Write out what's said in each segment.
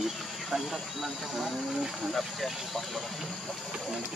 ีตั้งแต่นั่งจังหวรับแจ้งควาร้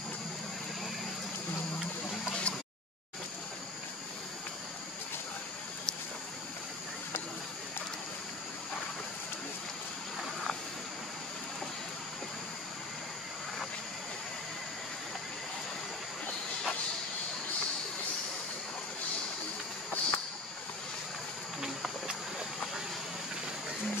Thank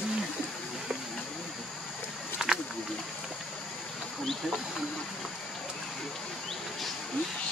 you.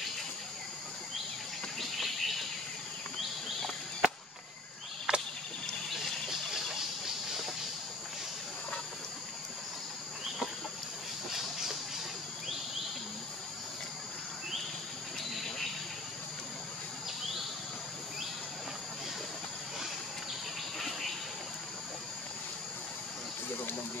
quiero un hombre